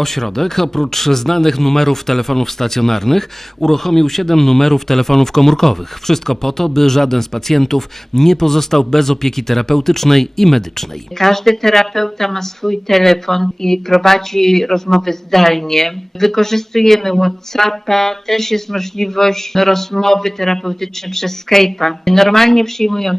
Ośrodek oprócz znanych numerów telefonów stacjonarnych uruchomił 7 numerów telefonów komórkowych. Wszystko po to, by żaden z pacjentów nie pozostał bez opieki terapeutycznej i medycznej. Każdy terapeuta ma swój telefon i prowadzi rozmowy zdalnie. Wykorzystujemy WhatsAppa, też jest możliwość rozmowy terapeutycznej przez Skype'a. Normalnie przyjmują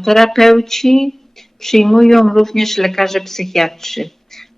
terapeuci, przyjmują również lekarze psychiatrzy.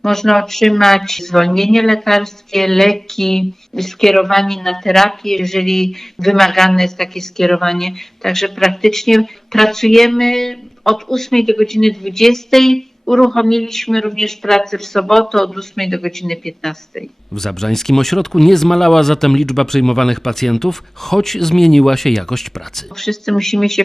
Można otrzymać zwolnienie lekarskie, leki, skierowanie na terapię, jeżeli wymagane jest takie skierowanie. Także praktycznie pracujemy od 8 do godziny 20. Uruchomiliśmy również pracę w sobotę od 8 do godziny 15. W Zabrzańskim Ośrodku nie zmalała zatem liczba przyjmowanych pacjentów, choć zmieniła się jakość pracy. Wszyscy musimy się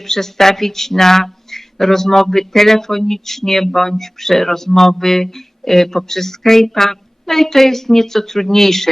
przestawić na rozmowy telefonicznie bądź rozmowy poprzez Skype'a. No i to jest nieco trudniejsze.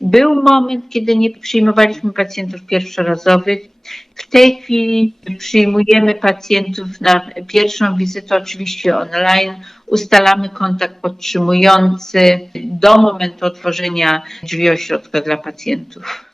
Był moment, kiedy nie przyjmowaliśmy pacjentów pierwszorazowych. W tej chwili przyjmujemy pacjentów na pierwszą wizytę, oczywiście online. Ustalamy kontakt podtrzymujący do momentu otworzenia drzwi ośrodka dla pacjentów.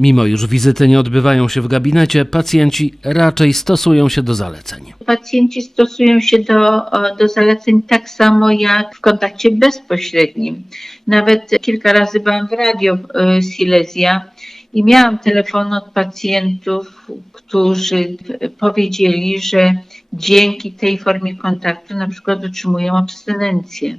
Mimo iż wizyty nie odbywają się w gabinecie, pacjenci raczej stosują się do zaleceń. Pacjenci stosują się do, do zaleceń tak samo jak w kontakcie bezpośrednim. Nawet kilka razy byłam w radio y, Silesia i miałam telefon od pacjentów, którzy powiedzieli, że dzięki tej formie kontaktu na przykład otrzymują abstynencję.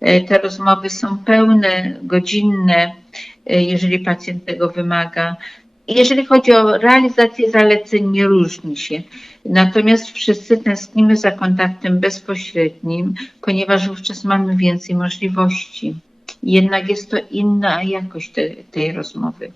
E, Te rozmowy są pełne, godzinne, jeżeli pacjent tego wymaga. Jeżeli chodzi o realizację zaleceń, nie różni się. Natomiast wszyscy tęsknimy za kontaktem bezpośrednim, ponieważ wówczas mamy więcej możliwości. Jednak jest to inna jakość te, tej rozmowy.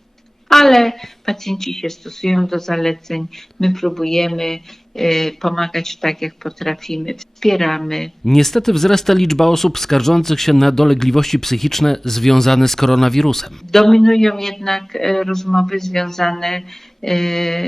Ale pacjenci się stosują do zaleceń, my próbujemy y, pomagać tak, jak potrafimy, wspieramy. Niestety wzrasta liczba osób skarżących się na dolegliwości psychiczne związane z koronawirusem. Dominują jednak e, rozmowy związane e,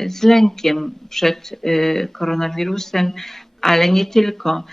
z lękiem przed koronawirusem, ale nie tylko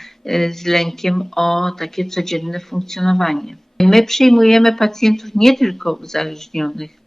z lękiem o takie codzienne funkcjonowanie. My przyjmujemy pacjentów nie tylko uzależnionych,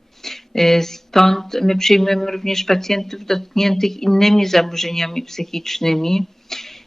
stąd my przyjmujemy również pacjentów dotkniętych innymi zaburzeniami psychicznymi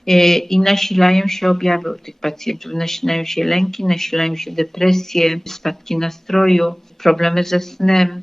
e, i nasilają się objawy u tych pacjentów. Nasilają się lęki, nasilają się depresje, spadki nastroju, problemy ze snem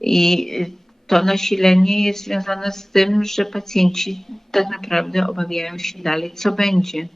i to nasilenie jest związane z tym, że pacjenci tak naprawdę obawiają się dalej, co będzie.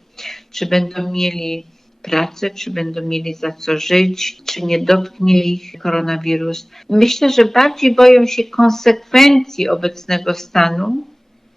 Czy będą mieli pracę, czy będą mieli za co żyć, czy nie dotknie ich koronawirus. Myślę, że bardziej boją się konsekwencji obecnego stanu,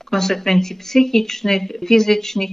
konsekwencji psychicznych, fizycznych,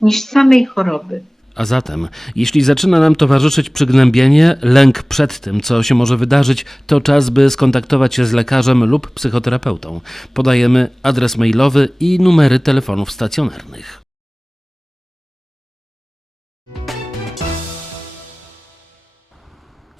niż samej choroby. A zatem, jeśli zaczyna nam towarzyszyć przygnębienie, lęk przed tym, co się może wydarzyć, to czas, by skontaktować się z lekarzem lub psychoterapeutą. Podajemy adres mailowy i numery telefonów stacjonarnych.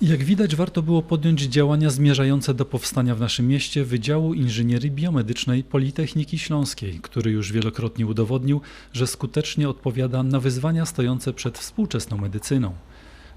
Jak widać, warto było podjąć działania zmierzające do powstania w naszym mieście Wydziału Inżynierii Biomedycznej Politechniki Śląskiej, który już wielokrotnie udowodnił, że skutecznie odpowiada na wyzwania stojące przed współczesną medycyną.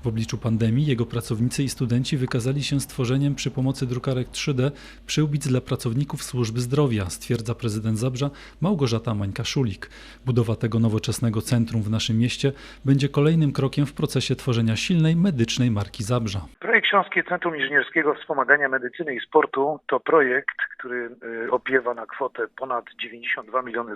W obliczu pandemii jego pracownicy i studenci wykazali się stworzeniem przy pomocy drukarek 3D przyłbic dla pracowników służby zdrowia, stwierdza prezydent Zabrza Małgorzata Mańka-Szulik. Budowa tego nowoczesnego centrum w naszym mieście będzie kolejnym krokiem w procesie tworzenia silnej medycznej marki Zabrza. Projekt Śląskie Centrum Inżynierskiego Wspomagania Medycyny i Sportu to projekt, który y, opiewa na kwotę ponad 92 miliony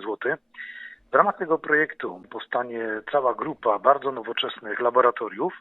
złotych. W ramach tego projektu powstanie cała grupa bardzo nowoczesnych laboratoriów.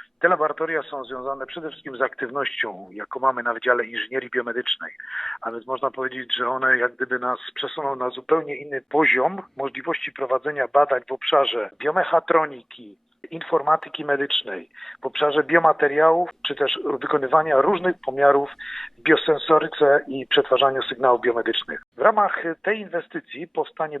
Te laboratoria są związane przede wszystkim z aktywnością, jaką mamy na Wydziale Inżynierii Biomedycznej. A więc można powiedzieć, że one jak gdyby nas przesuną na zupełnie inny poziom możliwości prowadzenia badań w obszarze biomechatroniki, informatyki medycznej, w obszarze biomateriałów, czy też wykonywania różnych pomiarów w biosensoryce i przetwarzaniu sygnałów biomedycznych. W ramach tej inwestycji powstanie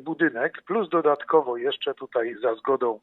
budynek, plus dodatkowo jeszcze tutaj za zgodą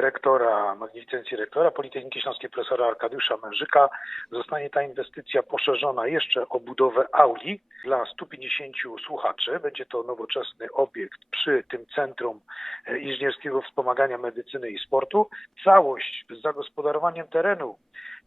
rektora, magnificencji rektora Politechniki Śląskiej profesora Arkadiusza Mężyka zostanie ta inwestycja poszerzona jeszcze o budowę auli dla 150 słuchaczy. Będzie to nowoczesny obiekt przy tym Centrum e, Inżynierskiego Wspomagania Medycyny i Sportu. Całość z zagospodarowaniem terenu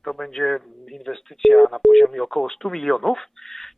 To będzie inwestycja na poziomie około 100 milionów.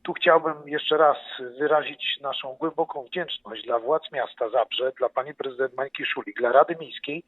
Tu chciałbym jeszcze raz wyrazić naszą głęboką wdzięczność dla władz miasta Zabrze, dla pani prezydent Majki Szulik, dla Rady Miejskiej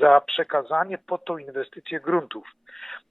za przekazanie po tą inwestycję gruntów.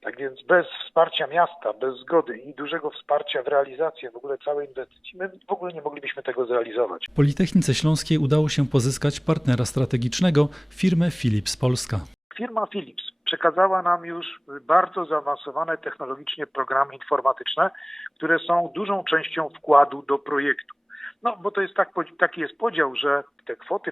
Tak więc bez wsparcia miasta, bez zgody i dużego wsparcia w realizację w ogóle całej inwestycji, my w ogóle nie moglibyśmy tego zrealizować. Politechnice Śląskiej udało się pozyskać partnera strategicznego, firmę Philips Polska. Firma Philips przekazała nam już bardzo zaawansowane technologicznie programy informatyczne, które są dużą częścią wkładu do projektu. No, bo to jest tak, taki jest podział, że te kwoty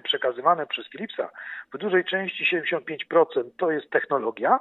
przekazywane przez Philipsa w dużej części 75% to jest technologia,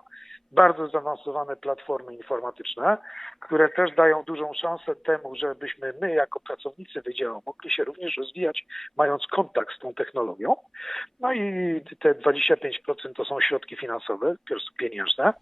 bardzo zaawansowane platformy informatyczne, które też dają dużą szansę temu, żebyśmy my jako pracownicy wydziału mogli się również rozwijać, mając kontakt z tą technologią. No i te 25% to są środki finansowe, pieniężne.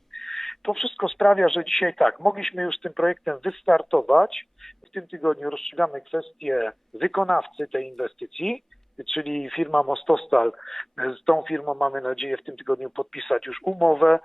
To wszystko sprawia, że dzisiaj tak, mogliśmy już tym projektem wystartować. W tym tygodniu rozstrzygamy kwestię wykonawcy tej inwestycji, czyli firma Mostostal. Z tą firmą mamy nadzieję w tym tygodniu podpisać już umowę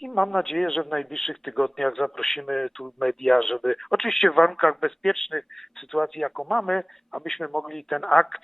i mam nadzieję, że w najbliższych tygodniach zaprosimy tu media, żeby oczywiście w warunkach bezpiecznych, w sytuacji jaką mamy, abyśmy mogli ten akt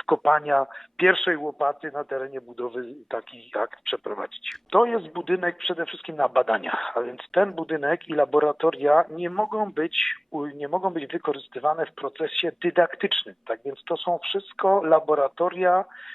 wkopania pierwszej łopaty na terenie budowy taki akt przeprowadzić. To jest budynek przede wszystkim na badania, a więc ten budynek i laboratoria nie mogą być, nie mogą być wykorzystywane w procesie dydaktycznym. Tak więc to są wszystko laboratoria,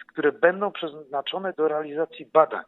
które będą przeznaczone do realizacji badań.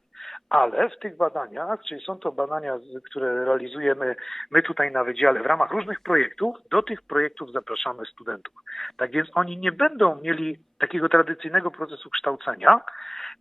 Ale w tych badaniach, czyli są to badania, które realizujemy my tutaj na wydziale w ramach różnych projektów, do tych projektów zapraszamy studentów. Tak więc oni nie będą mieli takiego tradycyjnego procesu kształcenia,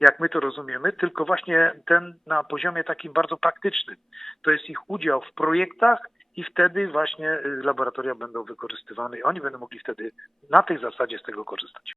jak my to rozumiemy, tylko właśnie ten na poziomie takim bardzo praktycznym. To jest ich udział w projektach i wtedy właśnie laboratoria będą wykorzystywane i oni będą mogli wtedy na tej zasadzie z tego korzystać.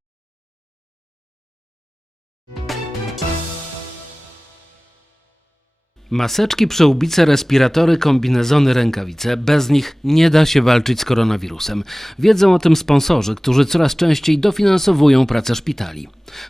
Maseczki, przyłbice, respiratory, kombinezony, rękawice. Bez nich nie da się walczyć z koronawirusem. Wiedzą o tym sponsorzy, którzy coraz częściej dofinansowują pracę szpitali.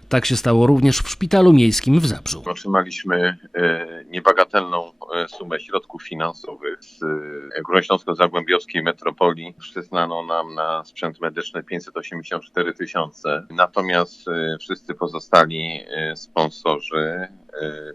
Tak się stało również w szpitalu miejskim w Zabrzu. Otrzymaliśmy e, niebagatelną e, sumę środków finansowych z e, Górnośląsko-Zagłębiowskiej Metropolii. Przyznano nam na sprzęt medyczny 584 tysiące. Natomiast wszyscy pozostali sponsorzy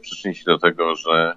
przyczynili się do tego, że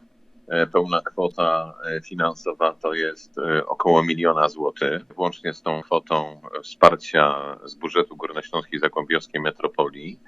pełna kwota e, finansowa to jest e, około miliona złotych. Włącznie z tą kwotą wsparcia z budżetu Górnośląskiej Zagłębiowskiej Metropolii.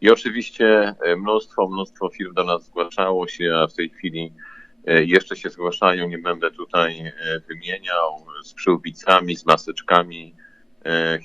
I oczywiście e, mnóstwo, mnóstwo firm do nas zgłaszało się, a w tej chwili e, jeszcze się zgłaszają. Nie będę tutaj e, wymieniał z przyłbicami, z maseczkami e,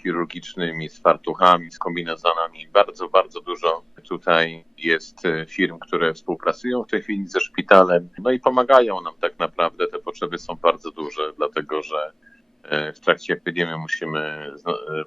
chirurgicznymi, z fartuchami, z kombinezonami. Bardzo, bardzo dużo tutaj jest e, firm, które współpracują w tej chwili ze szpitalem. No i pomagają nam tak naprawdę. Te potrzeby są bardzo duże, dlatego że e, w trakcie epidemii musimy e,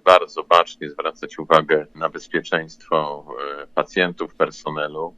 bardzo bacznie zwracać uwagę na bezpieczeństwo e, pacjentów, personelu.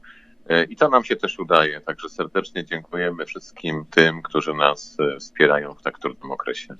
E, I to nam się też udaje. Także serdecznie dziękujemy wszystkim tym, którzy nas e, wspierają w tak trudnym okresie.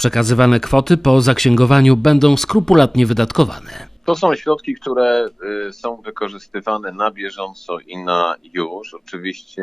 Przekazywane kwoty po zaksięgowaniu będą skrupulatnie wydatkowane. To są środki, które y, są wykorzystywane na bieżąco i na już. Oczywiście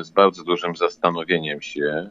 y, z bardzo dużym zastanowieniem się.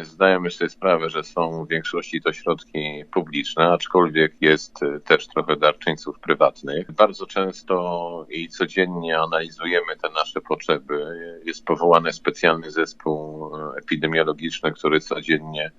Y, Zdajemy sobie sprawę, że są w większości to środki publiczne, aczkolwiek jest też trochę darczyńców prywatnych. Bardzo często i codziennie analizujemy te nasze potrzeby. Jest powołany specjalny zespół epidemiologiczny, który codziennie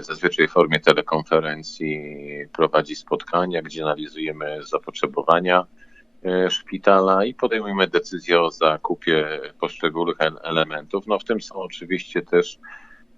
zazwyczaj w formie telekonferencji prowadzi spotkania, gdzie analizujemy zapotrzebowania e, szpitala i podejmujemy decyzję o zakupie poszczególnych el- elementów. No w tym są oczywiście też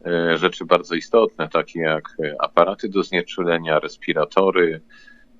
e, rzeczy bardzo istotne, takie jak e, aparaty do znieczulenia, respiratory,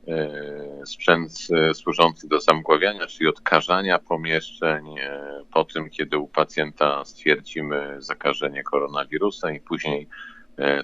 e, sprzęt e, służący do zamgławiania, czyli odkażania pomieszczeń e, po tym, kiedy u pacjenta stwierdzimy zakażenie koronawirusem i później e,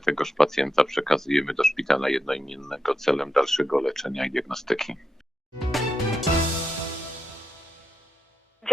tegoż pacjenta przekazujemy do szpitala jednoimiennego celem dalszego leczenia i diagnostyki.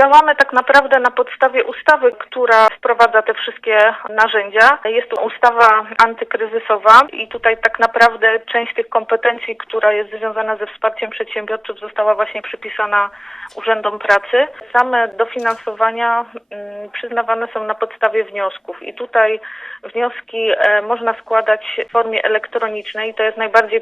Działamy tak naprawdę na podstawie ustawy, która wprowadza te wszystkie narzędzia. Jest to ustawa antykryzysowa i tutaj tak naprawdę część tych kompetencji, która jest związana ze wsparciem przedsiębiorców została właśnie przypisana urzędom pracy. Same dofinansowania mm, przyznawane są na podstawie wniosków i tutaj wnioski e, można składać w formie elektronicznej to jest najbardziej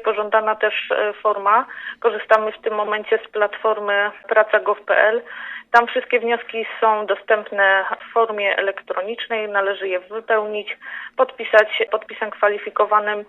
pożądana też e, forma. Korzystamy w tym momencie z platformy praca.gov.pl. Tam wszystkie wnioski są dostępne w formie elektronicznej, należy je wypełnić, podpisać podpisem kwalifikowanym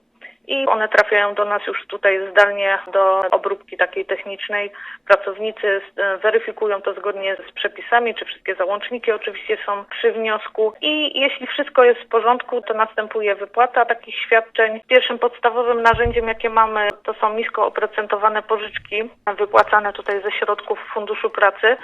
i one trafiają do nas już tutaj zdalnie do obróbki takiej technicznej. Pracownicy e, weryfikują to zgodnie z przepisami, czy wszystkie załączniki oczywiście są przy wniosku i jeśli wszystko jest w porządku, to następuje wypłata takich świadczeń. Pierwszym podstawowym narzędziem, jakie mamy, to są nisko oprocentowane pożyczki wypłacane tutaj ze środków Funduszu Pracy.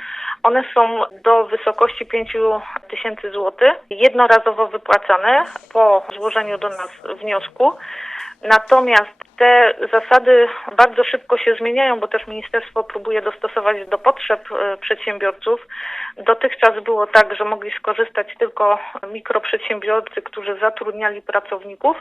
One są do wysokości 5 tysięcy złotych, jednorazowo wypłacane po złożeniu do nas wniosku. Natomiast te zasady bardzo szybko się zmieniają, bo też ministerstwo próbuje dostosować do potrzeb e, przedsiębiorców. Dotychczas było tak, że mogli skorzystać tylko mikroprzedsiębiorcy, którzy zatrudniali pracowników.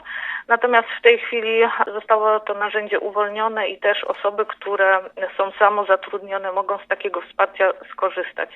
Natomiast w tej chwili zostało to narzędzie uwolnione i też osoby, które są samozatrudnione, mogą z takiego wsparcia skorzystać.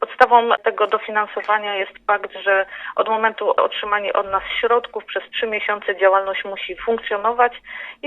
Podstawą tego dofinansowania jest fakt, że od momentu otrzymania od nas środków przez trzy miesiące działalność musi funkcjonować.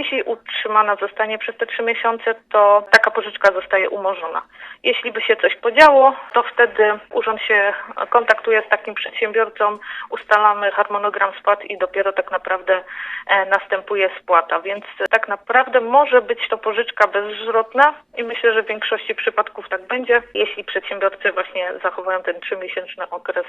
Jeśli utrzymana zostanie przez te trzy miesiące, to taka pożyczka zostaje umorzona. Jeśli by się coś podziało, to wtedy urząd się kontaktuje z takim przedsiębiorcą, ustalamy harmonogram spłat i dopiero tak naprawdę e, następuje spłata. Więc tak naprawdę może być to pożyczka bezzwrotna i myślę, że w większości przypadków tak będzie, jeśli przedsiębiorcy właśnie zachowają ten trzymiesięczny okres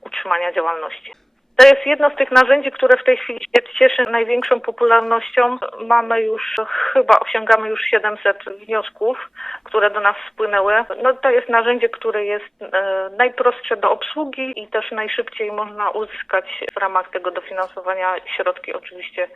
utrzymania działalności. To jest jedno z tych narzędzi, które w tej chwili się cieszy największą popularnością. Mamy już, chyba osiągamy już 700 wniosków, które do nas spłynęły. No to jest narzędzie, które jest e, najprostsze do obsługi i też najszybciej można uzyskać w ramach tego dofinansowania środki oczywiście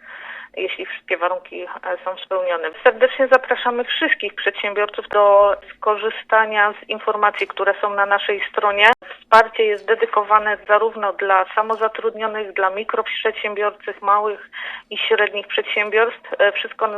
jeśli wszystkie warunki e, są spełnione. Serdecznie zapraszamy wszystkich przedsiębiorców do skorzystania z informacji, które są na naszej stronie. Wsparcie jest dedykowane zarówno dla samozatrudnionych, dla mikroprzedsiębiorców, małych i średnich przedsiębiorstw. E, Wszystko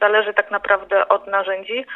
zależy tak naprawdę od narzędzi.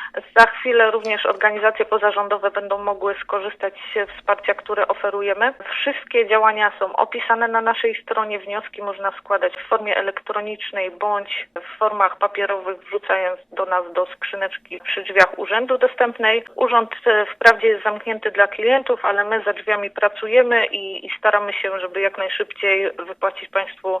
Za chwilę również organizacje pozarządowe będą mogły skorzystać ze wsparcia, które oferujemy. Wszystkie działania są opisane na naszej stronie. Wnioski można składać w formie elektronicznej bądź w formach papierowych, wrzucając do nas do skrzyneczki przy drzwiach urzędu dostępnej. Urząd e, wprawdzie jest zamknięty dla klientów, ale my za drzwiami pracujemy i, i staramy się, żeby jak najszybciej wypłacić Państwu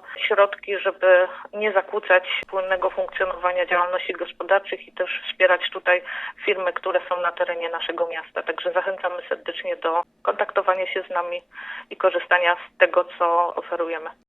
środki, żeby nie zakłócać płynnego funkcjonowania działalności gospodarczych i też wspierać tutaj firmy, które są na terenie naszego miasta. Także zachęcamy serdecznie do kontaktowania się z nami i korzystania z tego, co oferujemy.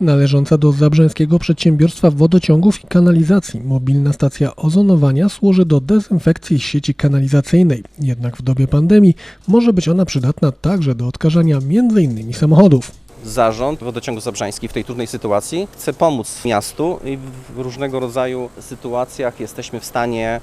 Należąca do Zabrzeńskiego Przedsiębiorstwa Wodociągów i Kanalizacji mobilna stacja ozonowania służy do dezynfekcji sieci kanalizacyjnej. Jednak w dobie pandemii może być ona przydatna także do odkażania m.in. samochodów. Zarząd Wodociągu Zabrzański w tej trudnej sytuacji chce pomóc miastu i w różnego rodzaju sytuacjach jesteśmy w stanie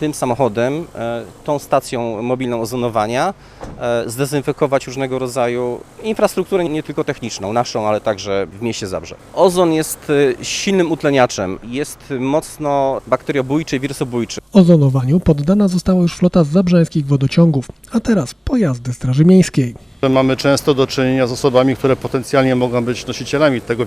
tym samochodem, e, tą stacją mobilną ozonowania e, zdezynfekować różnego rodzaju infrastrukturę nie tylko techniczną, naszą, ale także w mieście Zabrze. Ozon jest e, silnym utleniaczem, jest mocno bakteriobójczy, wirusobójczy. Ozonowaniu poddana została już flota zabrzańskich wodociągów, a teraz pojazdy Straży Miejskiej. Mamy często do czynienia z osobami, które potencjalnie mogą być nosicielami tego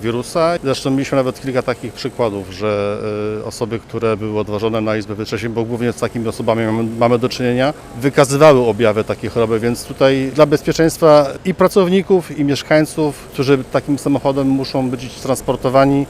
wirusa. Zresztą mieliśmy nawet kilka takich przykładów, że y, osoby, które były odważone na izbę wytrzeźwień, bo głównie z takimi osobami mamy, do czynienia, wykazywały objawy takiej choroby, więc tutaj dla bezpieczeństwa i pracowników, i mieszkańców, którzy takim samochodem muszą być transportowani,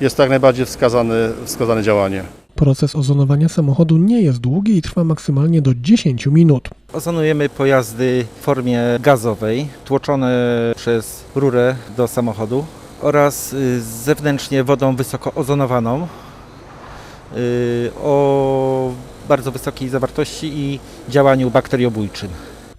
jest to jak najbardziej wskazane, wskazane działanie. Proces ozonowania samochodu nie jest długi i trwa maksymalnie do 10 minut. Ozonujemy pojazdy w formie gazowej, tłoczone przez rurę do samochodu oraz y, zewnętrznie wodą wysoko ozonowaną y, o bardzo wysokiej zawartości i działaniu bakteriobójczym.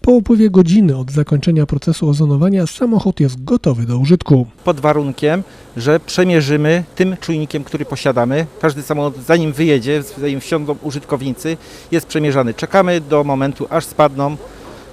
Po upływie godziny od zakończenia procesu ozonowania samochód jest gotowy do użytku. Pod warunkiem, że przemierzymy tym czujnikiem, który posiadamy. Każdy samochód, zanim wyjedzie, zanim wsiądą użytkownicy, jest przemierzany. Czekamy do momentu, aż spadną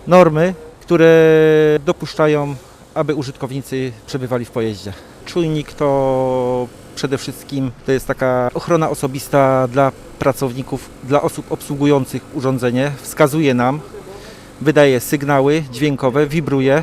normy, które dopuszczają, aby użytkownicy przebywali w pojeździe. Czujnik to przede wszystkim to jest taka ochrona osobista dla pracowników, dla osób obsługujących urządzenie. Wskazuje nam, wydaje sygnały dźwiękowe, wibruje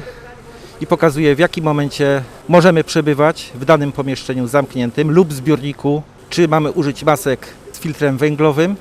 i pokazuje w jakim momencie możemy przebywać w danym pomieszczeniu zamkniętym lub zbiorniku, czy mamy użyć masek z filtrem węglowym,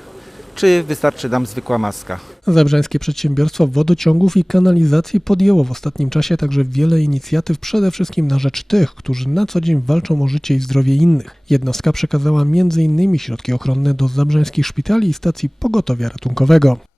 czy wystarczy nam zwykła maska. Zabrzańskie Przedsiębiorstwo Wodociągów i Kanalizacji podjęło w ostatnim czasie także wiele inicjatyw, przede wszystkim na rzecz tych, którzy na co dzień walczą o życie i zdrowie innych. Jednostka przekazała m.in. środki ochronne do zabrzańskich szpitali i stacji pogotowia ratunkowego.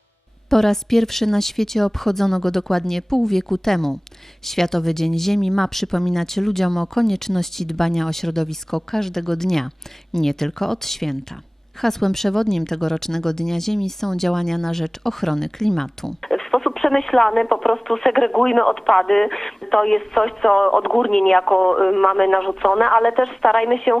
Po raz pierwszy na świecie obchodzono go dokładnie pół wieku temu. Światowy Dzień Ziemi ma przypominać ludziom o konieczności dbania o środowisko każdego dnia, nie tylko od święta. Hasłem przewodnim tegorocznego Dnia Ziemi są działania na rzecz ochrony klimatu. w sposób przemyślany po prostu segregujmy odpady. To jest coś, co odgórnie niejako y, mamy narzucone, ale też starajmy się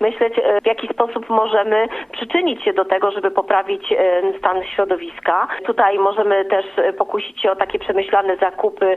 myśleć, y, w jaki sposób możemy przyczynić się do tego, żeby poprawić y, stan środowiska. Tutaj możemy też pokusić się o takie przemyślane zakupy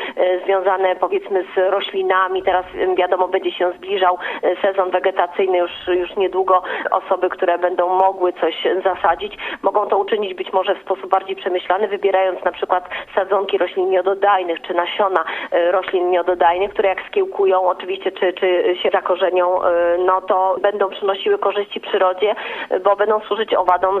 związane powiedzmy z roślinami. Teraz wiadomo, będzie się zbliżał sezon wegetacyjny już, już niedługo. Osoby, które będą mogły coś zasadzić, mogą to uczynić być może w sposób bardziej przemyślany, wybierając na przykład sadzonki roślin miododajnych, czy nasiona y, roślin miododajnych, które jak skiełkują oczywiście, czy, czy się zakorzenią, y, no to będą przynosiły korzyści przyrodzie, y, bo będą służyć owadom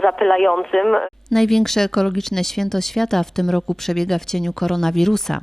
zapylającym. Największe ekologiczne święto świata w tym roku przebiega w cieniu koronawirusa.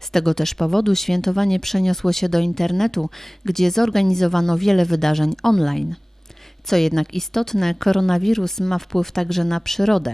Z tego też powodu świętowanie przeniosło się do internetu, gdzie zorganizowano wiele wydarzeń online. Co jednak istotne, koronawirus ma wpływ także na przyrodę.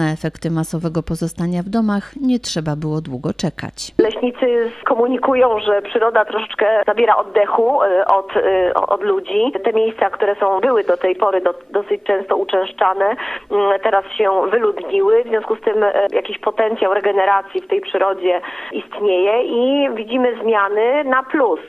Na efekty masowego pozostania w domach nie trzeba było długo czekać. Leśnicy komunikują, że przyroda troszeczkę zabiera oddechu y, od, y, od ludzi. Te miejsca, które są były do tej pory do, dosyć często uczęszczane, mm, teraz się wyludniły. W związku z tym y, jakiś potencjał regeneracji w tej przyrodzie istnieje i widzimy zmiany na plus.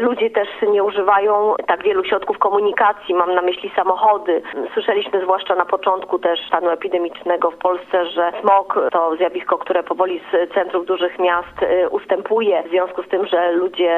Ludzie też nie używają tak wielu środków komunikacji, mam na myśli samochody. Słyszeliśmy zwłaszcza na początku też stanu epidemicznego w Polsce, że smog to zjawisko, które powoli z centrów dużych miast y, ustępuje w związku z tym, że ludzie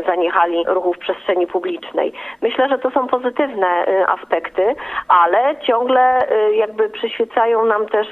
y, zaniechali ruchu w przestrzeni publicznej. Myślę, że to są pozytywne y, aspekty, ale ciągle jakby przyświecają nam też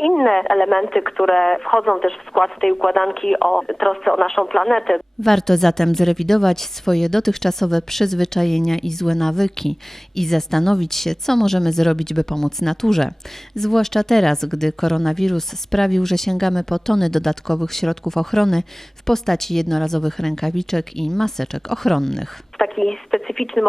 inne elementy, które wchodzą też w skład tej układanki o trosce o naszą planetę. Warto zatem zrewidować swoje dotychczasowe przyzwyczajenia i złe nawyki i zastanowić się, co możemy zrobić, by pomóc naturze. Zwłaszcza teraz, gdy koronawirus sprawił, że sięgamy po tony dodatkowych środków ochrony w postaci jednorazowych rękawiczek i maseczek ochronnych. W takim specyficznym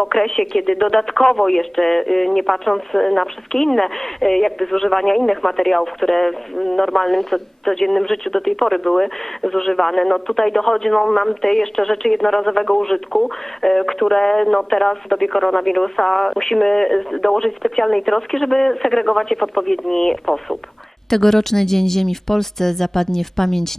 okresie, kiedy dodatkowo jeszcze, y, nie patrząc na wszystkie inne, y, jakby zużywania innych materiałów, które w normalnym, co, codziennym życiu do tej pory były zużywane, no tutaj dochodzą nam te jeszcze rzeczy jednorazowego użytku, y, które no teraz w dobie koronawirusa musimy dołożyć specjalnej troski, żeby segregować je w odpowiedni sposób. Tegoroczny Dzień Ziemi w Polsce zapadnie w pamięć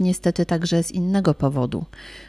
niestety także z innego powodu.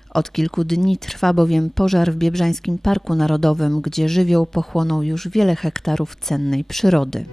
Od kilku dni trwa bowiem pożar w Biebrzańskim Parku Narodowym, gdzie żywioł pochłonął już wiele hektarów cennej przyrody.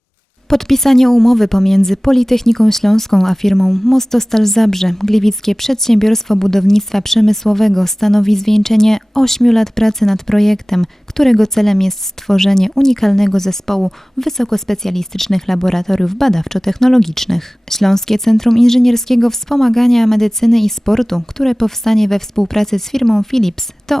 Podpisanie umowy pomiędzy Politechniką Śląską a firmą Mostostal Zabrze, Gliwickie Przedsiębiorstwo Budownictwa Przemysłowego stanowi zwieńczenie 8 lat pracy nad projektem, którego celem jest stworzenie unikalnego zespołu wysokospecjalistycznych laboratoriów badawczo-technologicznych. Śląskie Centrum Inżynierskiego Wspomagania Medycyny i Sportu, które powstanie we współpracy z firmą Philips, to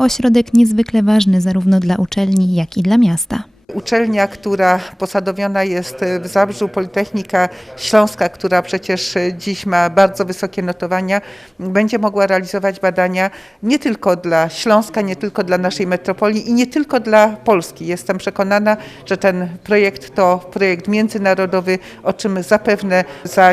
ośrodek niezwykle ważny zarówno dla uczelni, jak i dla miasta. Uczelnia, która posadowiona jest w Zabrzu, Politechnika Śląska, która przecież dziś ma bardzo wysokie notowania, będzie mogła realizować badania nie tylko dla Śląska, nie tylko dla naszej metropolii i nie tylko dla Polski. Jestem przekonana, że ten projekt to projekt międzynarodowy, o czym zapewne za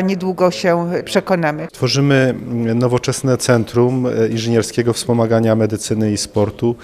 niedługo się przekonamy. Tworzymy nowoczesne Centrum Inżynierskiego Wspomagania Medycyny i Sportu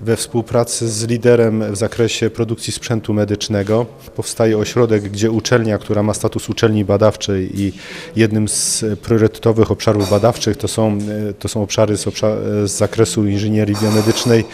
we współpracy z liderem w zakresie produkcji sprzętu medycznego. Powstaje ośrodek, gdzie uczelnia, która ma status uczelni badawczej i jednym z priorytetowych obszarów badawczych to są, to są obszary z, obszar, z zakresu inżynierii biomedycznej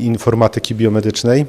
informatyki biomedycznej.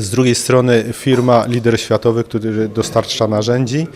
Z drugiej strony firma lider światowy, który dostarcza narzędzi,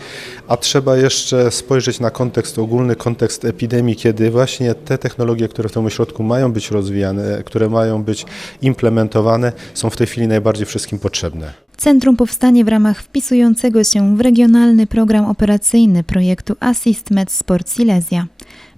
a trzeba jeszcze spojrzeć na kontekst ogólny, kontekst epidemii, kiedy właśnie te technologie, które w tym ośrodku mają być rozwijane, które mają być implementowane, są w tej chwili najbardziej wszystkim potrzebne. Centrum powstanie w ramach wpisującego się w regionalny program operacyjny projektu Assist Med Sport Silesia.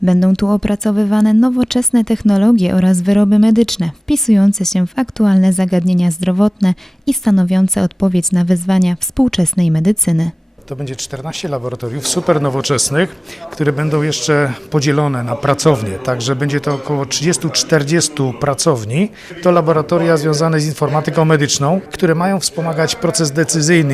Będą tu opracowywane nowoczesne technologie oraz wyroby medyczne, wpisujące się w aktualne zagadnienia zdrowotne i stanowiące odpowiedź na wyzwania współczesnej medycyny. To będzie 14 laboratoriów super nowoczesnych, które będą jeszcze podzielone na pracownie, także będzie to około 30-40 pracowni. To laboratoria związane z informatyką medyczną, które mają wspomagać proces decyzyjny,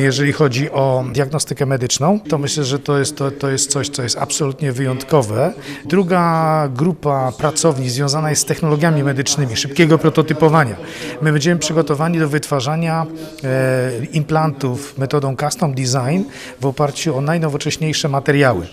jeżeli chodzi o diagnostykę medyczną. To myślę, że to jest, to, to jest coś, co jest absolutnie wyjątkowe. Druga grupa pracowni związana jest z technologiami medycznymi, szybkiego prototypowania. My będziemy przygotowani do wytwarzania e, implantów metodą custom design w oparciu o najnowocześniejsze materiały.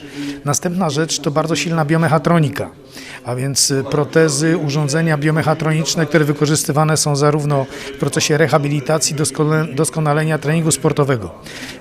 Następna rzecz to bardzo silna biomechatronika, a więc protezy, urządzenia biomechatroniczne, które wykorzystywane są zarówno w procesie rehabilitacji, doskonalenia treningu sportowego.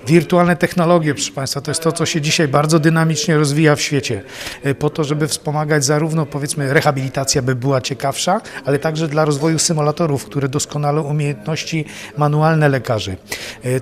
Wirtualne technologie, proszę Państwa, to jest to, co się dzisiaj bardzo dynamicznie rozwija w świecie, po to, żeby wspomagać zarówno powiedzmy rehabilitacja by była ciekawsza, ale także dla rozwoju symulatorów, które doskonalą umiejętności manualne lekarzy.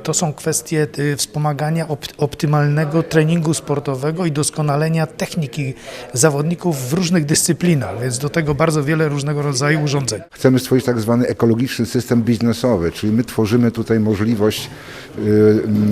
To są kwestie wspomagania optymalnego treningu sportowego i doskonalenia techniki zawodników w różnych dyscyplinach, więc do tego bardzo wiele różnego rodzaju urządzeń. Chcemy stworzyć tak zwany ekologiczny system biznesowy, czyli my tworzymy tutaj możliwość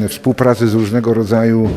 y, współpracy z różnego rodzaju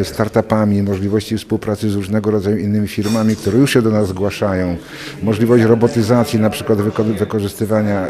y, startupami, możliwości współpracy z różnego rodzaju innymi firmami, które już się do nas zgłaszają, możliwość robotyzacji, na przykład wyko- wykorzystywania,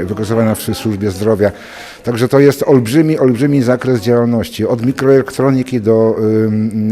y, wykorzystywania w służbie zdrowia. Także to jest olbrzymi, olbrzymi zakres działalności, od mikroelektroniki do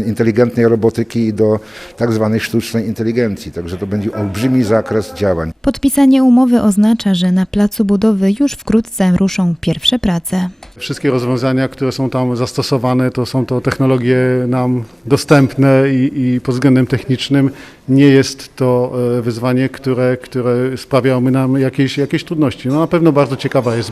y, inteligentnej robotyki i do tak zwanej sztucznej inteligencji. Także to będzie olbrzymi zakres działań. Podpisanie umowy oznacza, że na placu budowy już wkrótce ruszą pierwsze prace. Wszystkie rozwiązania, które są tam zastosowane, to są to technologie nam dostępne i, i pod względem technicznym nie jest to e, wyzwanie, które, które sprawiałoby nam jakieś, jakieś trudności. No na pewno bardzo ciekawa jest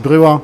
bryła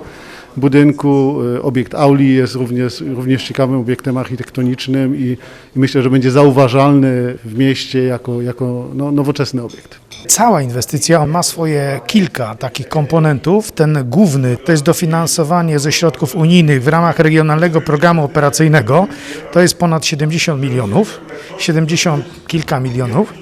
budynku. E, Obiekt auli jest również, również ciekawym obiektem architektonicznym i, i myślę, że będzie zauważalny w mieście jako, jako no, nowoczesny obiekt. Cała inwestycja ma swoje kilka takich komponentów. Ten główny to jest dofinansowanie ze środków unijnych w ramach regionalnego programu operacyjnego. To jest ponad 70 milionów, 70 kilka milionów.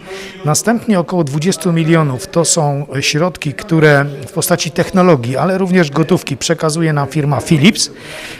Następnie około 20 milionów to są środki, które w postaci technologii, ale również gotówki przekazuje firma Philips.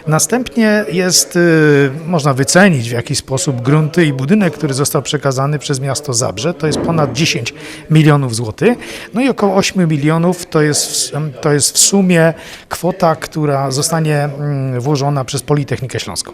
Następnie jest, y, można wycenić w jakiś sposób grunty i budynek, który został przekazany przez miasto Zabrze. To jest ponad 10 milionów złotych. No i około 8 milionów to jest, to jest w sumie kwota, która zostanie mm, włożona przez Politechnikę Śląską.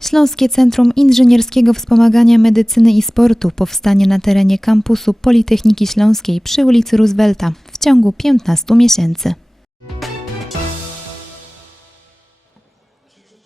Śląskie Centrum Inżynierskiego Wspomagania Medycyny i Sportu powstanie na terenie kampusu Politechniki Śląskiej przy ulicy Roosevelta w ciągu 15 miesięcy.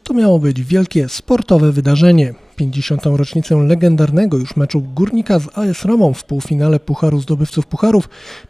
To miało być wielkie sportowe wydarzenie. 50. rocznicę legendarnego już meczu Górnika z AS Romą w półfinale Pucharu Zdobywców Pucharów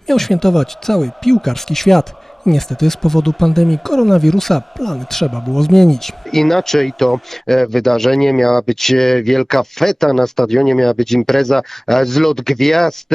miał świętować cały piłkarski świat. Niestety z powodu pandemii koronawirusa plany trzeba było zmienić. Inaczej to e, wydarzenie miała być e, wielka feta na stadionie, miała być impreza, e, zlot gwiazd,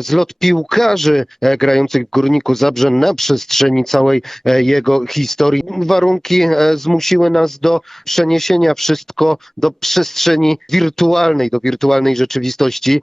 zlot piłkarzy grających w Górniku Zabrze na przestrzeni całej jego historii. Warunki zmusiły nas do przeniesienia wszystko do przestrzeni wirtualnej, do wirtualnej rzeczywistości,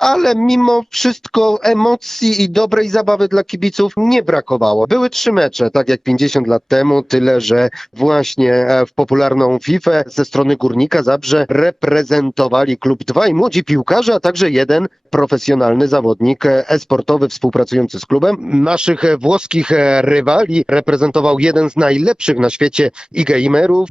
ale mimo wszystko emocji i dobrej zabawy dla kibiców nie brakowało. Były trzy mecze, tak jak 50 lat temu, tyle że właśnie e, w popularną FIFA ze strony Górnika Zabrze reprezentowali klub dwaj młodzi piłkarze, a także jeden profesjonalny zawodnik e, e-sportowy współpracujący z klubem. Naszych e, włoskich rywali reprezentował jeden z najlepszych na świecie e-gamerów.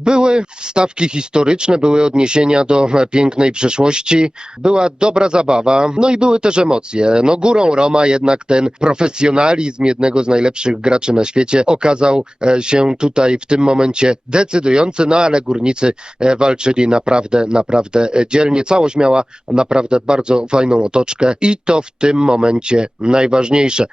Były wstawki historyczne, były odniesienia do pięknej przeszłości, była dobra zabawa, no i były też emocje. No górą Roma jednak ten profesjonalizm jednego z najlepszych graczy graczy na świecie, okazał e, się tutaj w tym momencie decydujący, no ale górnicy e, walczyli naprawdę, naprawdę e, dzielnie. Całość miała naprawdę bardzo fajną otoczkę i to w tym momencie najważniejsze.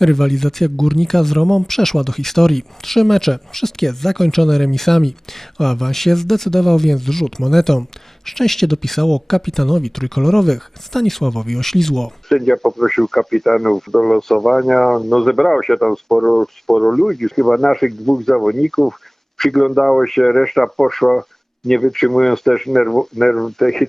Rywalizacja Górnika z Romą przeszła do historii. Trzy mecze, wszystkie zakończone remisami. O awansie zdecydował więc rzut monetą. Szczęście dopisało kapitanowi trójkolorowych Stanisławowi Oślizło. Sędzia poprosił kapitanów do losowania. No zebrało się tam sporo, sporo ludzi. Chyba naszych dwóch zawodników przyglądało się, reszta poszła, nie wytrzymując też nerwu, nerw, tej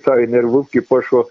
całej nerwówki, poszło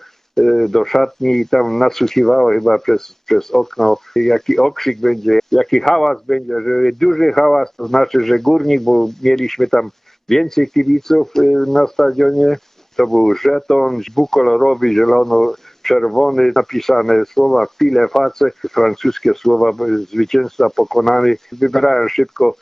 do szatni i tam nasłuchiwało chyba przez, przez okno, jaki okrzyk będzie, jaki hałas będzie, że duży hałas, to znaczy, że górnik, bo mieliśmy tam więcej kibiców y, na stadionie, to był żeton dwukolorowy, zielono-czerwony, napisane słowa pile face, francuskie słowa zwycięzca pokonany. Wybrałem szybko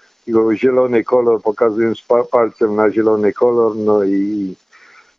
zielony kolor, pokazując pa palcem na zielony kolor, no i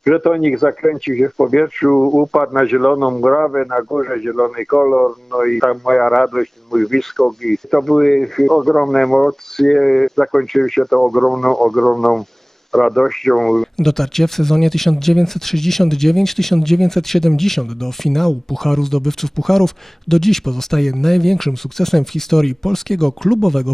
żetonik zakręcił się w powietrzu, upadł na zieloną grawę, na górze zielony kolor, no i tam moja radość, mój wyskok i to były ogromne emocje, zakończyły się to ogromną, ogromną radością. Dotarcie w sezonie 1969-1970 do finału Pucharu Zdobywców Pucharów do dziś pozostaje największym sukcesem w historii polskiego klubowego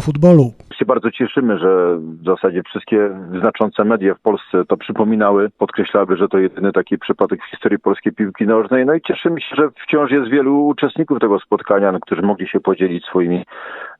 futbolu. się bardzo cieszymy, że w zasadzie wszystkie znaczące media w Polsce to przypominały, podkreślały, że to jedyny taki przypadek w historii polskiej piłki nożnej. No i cieszymy się, że wciąż jest wielu uczestników tego spotkania, no, którzy mogli się podzielić swoimi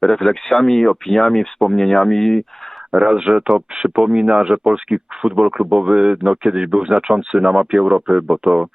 refleksjami, opiniami, wspomnieniami. Raz, że to przypomina, że polski futbol klubowy no, kiedyś był znaczący na mapie Europy, bo to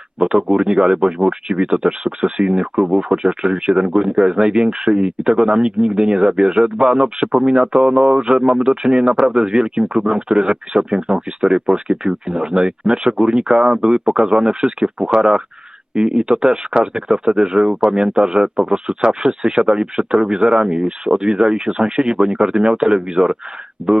bo to Górnik, ale bądźmy uczciwi, to też sukcesy innych klubów, chociaż oczywiście ten Górnik jest największy i, i tego nam nikt nigdy nie zabierze. Dwa, no przypomina to, no, że mamy do czynienia naprawdę z wielkim klubem, który zapisał piękną historię polskiej piłki nożnej. Mecze Górnika były pokazane wszystkie w pucharach, i, I to też każdy, kto wtedy żył, pamięta, że po prostu ca, wszyscy siadali przed telewizorami, odwiedzali się sąsiedzi, bo nie każdy miał telewizor. Były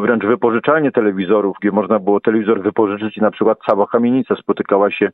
wręcz wypożyczalnie telewizorów, gdzie można było telewizor wypożyczyć i na przykład cała kamienica spotykała się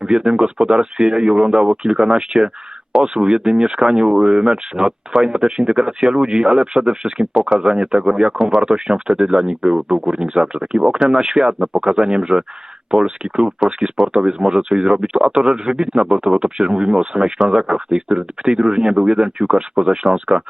w jednym gospodarstwie i oglądało kilkanaście osób w jednym mieszkaniu y, mecz. No, fajna też integracja ludzi, ale przede wszystkim pokazanie tego, jaką wartością wtedy dla nich był, był Górnik Zabrze. Takim oknem na świat, no, pokazaniem, że polski klub, polski sportowiec może coś zrobić. A to rzecz wybitna, bo to, bo to przecież mówimy o samych Ślązakach. W tej, w tej drużynie był jeden piłkarz spoza Śląska,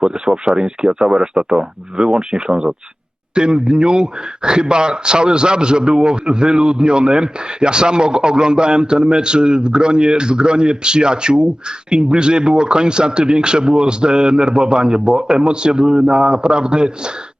Władysław Szaryński, a cała reszta to wyłącznie Ślązacy w tym dniu chyba całe Zabrze było wyludnione. Ja sam oglądałem ten mecz w gronie, w gronie przyjaciół. Im bliżej było końca, tym większe było zdenerwowanie, bo emocje były naprawdę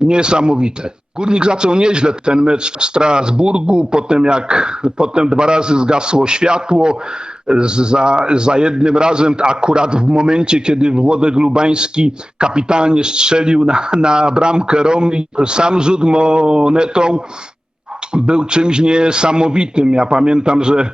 niesamowite. Górnik zaczął nieźle ten mecz w Strasburgu, potem jak potem dwa razy zgasło światło, za, za jednym razem akurat w momencie, kiedy Włodek Lubański kapitalnie strzelił na, na bramkę Romi, sam rzut monetą był czymś niesamowitym. Ja pamiętam, że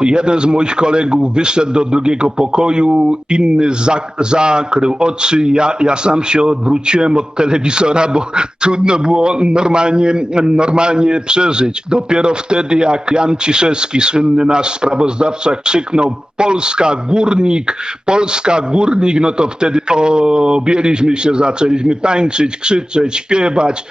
jeden z moich kolegów wyszedł do drugiego pokoju, inny za, zakrył oczy. Ja, ja sam się odwróciłem od telewizora, bo trudno było normalnie, normalnie przeżyć. Dopiero wtedy, jak Jan Ciszewski, słynny nasz sprawozdawca, krzyknął Polska Górnik, Polska Górnik, no to wtedy objęliśmy się, zaczęliśmy tańczyć, krzyczeć, śpiewać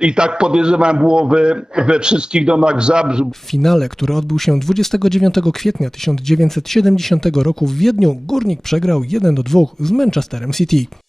i tak podejrzewam było we, we wszystkich domach w. W finale, który odbył się 29 kwietnia 1970 roku w Wiedniu, Górnik przegrał 1 do 2 z Manchesterem City.